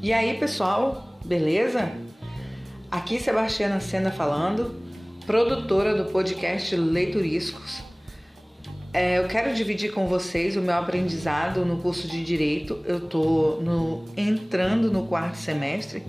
E aí, pessoal, beleza? Aqui Sebastiana Sena falando, produtora do podcast Leituriscos. É, eu quero dividir com vocês o meu aprendizado no curso de Direito. Eu estou entrando no quarto semestre,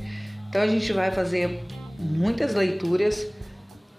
então a gente vai fazer muitas leituras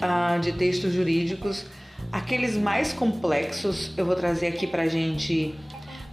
ah, de textos jurídicos. Aqueles mais complexos eu vou trazer aqui para gente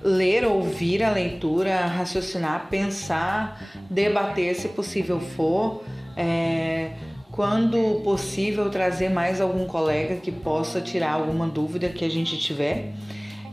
ler, ouvir a leitura, raciocinar, pensar, debater se possível for. É, quando possível, trazer mais algum colega que possa tirar alguma dúvida que a gente tiver.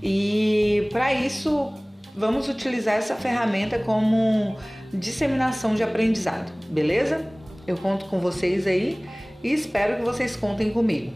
E para isso, vamos utilizar essa ferramenta como disseminação de aprendizado, beleza? Eu conto com vocês aí e espero que vocês contem comigo,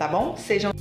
tá bom? Sejam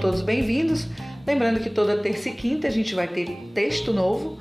todos bem-vindos. Lembrando que toda terça e quinta a gente vai ter texto novo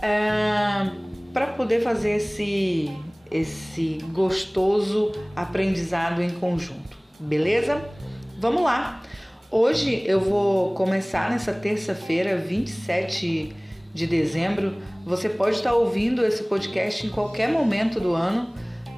é, para poder fazer esse, esse gostoso aprendizado em conjunto, beleza? Vamos lá! Hoje eu vou começar nessa terça-feira, 27 de dezembro. Você pode estar ouvindo esse podcast em qualquer momento do ano,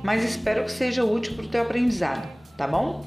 mas espero que seja útil para o teu aprendizado, tá bom?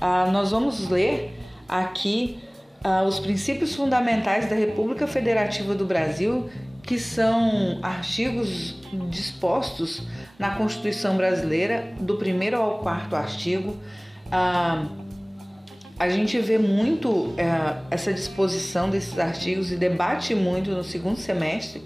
Ah, nós vamos ler aqui ah, os princípios fundamentais da República Federativa do Brasil, que são artigos dispostos na Constituição Brasileira, do primeiro ao quarto artigo. Ah, a gente vê muito é, essa disposição desses artigos e debate muito no segundo semestre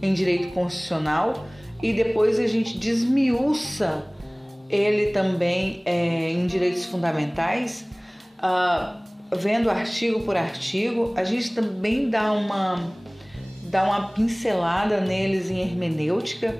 em direito constitucional e depois a gente desmiuça ele também é, em direitos fundamentais. Uh, vendo artigo por artigo, a gente também dá uma, dá uma pincelada neles em hermenêutica,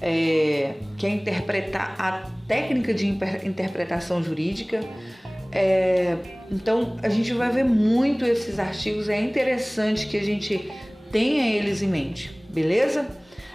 é, que é interpretar a técnica de interpretação jurídica. É, então a gente vai ver muito esses artigos, é interessante que a gente tenha eles em mente, beleza?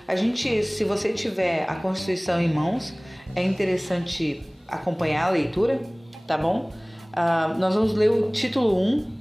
A gente, se você tiver a Constituição em mãos, é interessante acompanhar a leitura, tá bom? Uh, nós vamos ler o título 1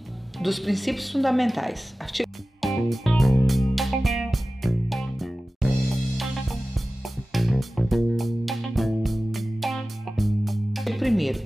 dos princípios fundamentais. Artigo. Primeiro,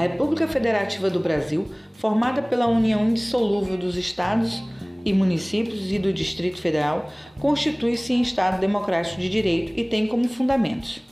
a República Federativa do Brasil, formada pela união indissolúvel dos estados e municípios e do Distrito Federal, constitui-se em Estado democrático de direito e tem como fundamentos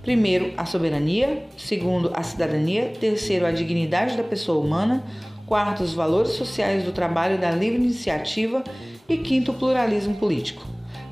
Primeiro, a soberania. Segundo, a cidadania. Terceiro, a dignidade da pessoa humana. Quarto, os valores sociais do trabalho e da livre iniciativa. E quinto, o pluralismo político.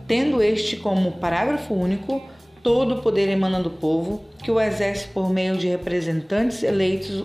Tendo este como parágrafo único, todo o poder emana do povo, que o exerce por meio de representantes eleitos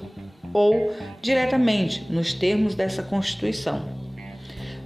ou diretamente, nos termos dessa Constituição.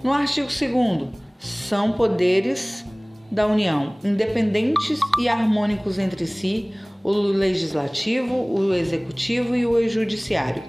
No artigo 2, são poderes da União, independentes e harmônicos entre si, o legislativo, o executivo e o judiciário.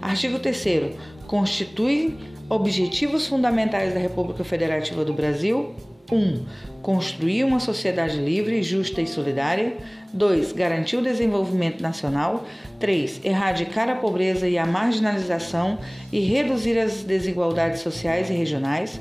Artigo 3 constitui objetivos fundamentais da República Federativa do Brasil 1. Um, construir uma sociedade livre, justa e solidária. 2. Garantir o desenvolvimento nacional. 3. Erradicar a pobreza e a marginalização e reduzir as desigualdades sociais e regionais.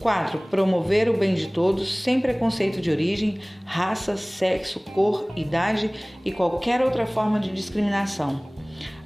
4. Promover o bem de todos, sem preconceito de origem, raça, sexo, cor, idade e qualquer outra forma de discriminação.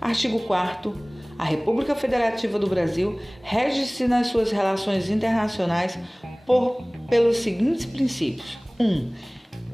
Artigo 4. A República Federativa do Brasil rege-se nas suas relações internacionais por, pelos seguintes princípios: 1.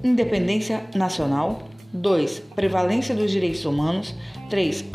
Independência nacional. 2. Prevalência dos direitos humanos. 3.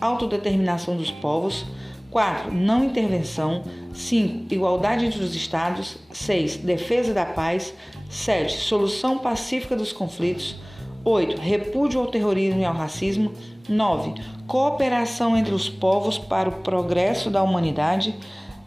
Autodeterminação dos povos. 4. Não intervenção. 5. Igualdade entre os Estados. 6. Defesa da paz. 7. Solução pacífica dos conflitos. 8. Repúdio ao terrorismo e ao racismo. 9. Cooperação entre os povos para o progresso da humanidade.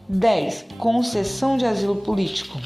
10. Concessão de asilo político.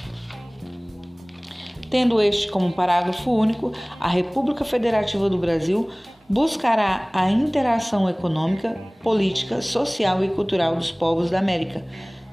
Tendo este como parágrafo único, a República Federativa do Brasil buscará a interação econômica, política, social e cultural dos povos da América,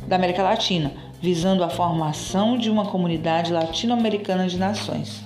da América Latina, visando a formação de uma comunidade latino-americana de nações.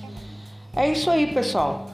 É isso aí, pessoal.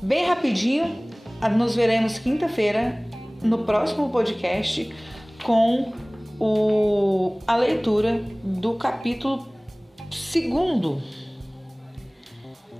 Bem rapidinho, nos veremos quinta-feira no próximo podcast com o, a leitura do capítulo segundo,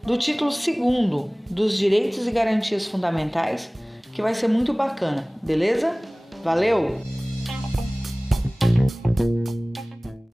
do título segundo dos direitos e garantias fundamentais, que vai ser muito bacana, beleza? Valeu!